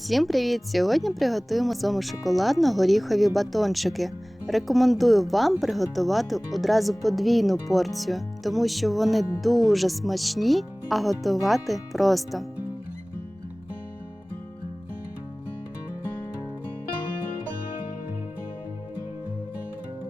Всім привіт! Сьогодні приготуємо з вами шоколадно-горіхові батончики. Рекомендую вам приготувати одразу подвійну порцію, тому що вони дуже смачні, а готувати просто.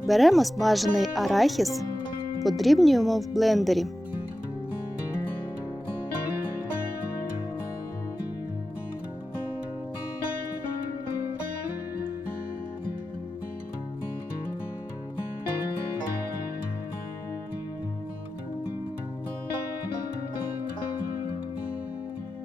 Беремо смажений арахіс, подрібнюємо в блендері.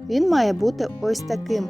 Він має бути ось таким.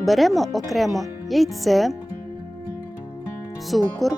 Беремо окремо яйце, цукор,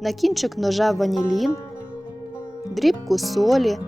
на кінчик ножа ванілін, дрібку солі,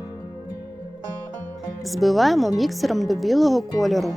збиваємо міксером до білого кольору.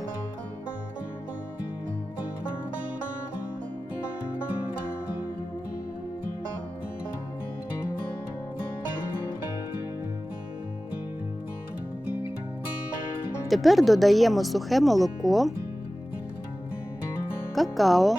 Тепер додаємо сухе молоко, какао,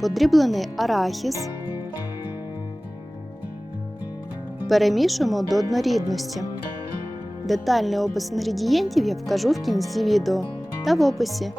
подріблений арахіс. Перемішуємо до однорідності. Детальний опис інгредієнтів я вкажу в кінці відео та в описі.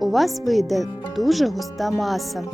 У вас вийде дуже густа маса.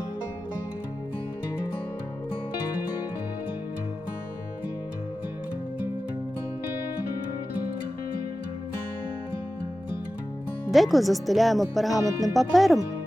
Деко застеляємо пергаментним папером,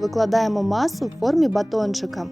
викладаємо масу в формі батончика.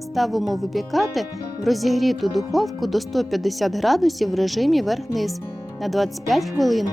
Ставимо випікати в розігріту духовку до 150 градусів в режимі верх-низ на 25 хвилин.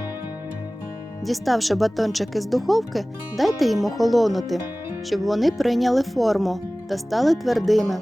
Діставши батончики з духовки, дайте їм охолонути, щоб вони прийняли форму та стали твердими.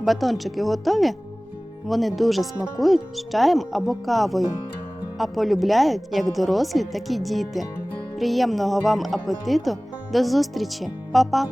Батончики готові? Вони дуже смакують з чаєм або кавою, а полюбляють як дорослі, так і діти. Приємного вам апетиту! До зустрічі, Па-па!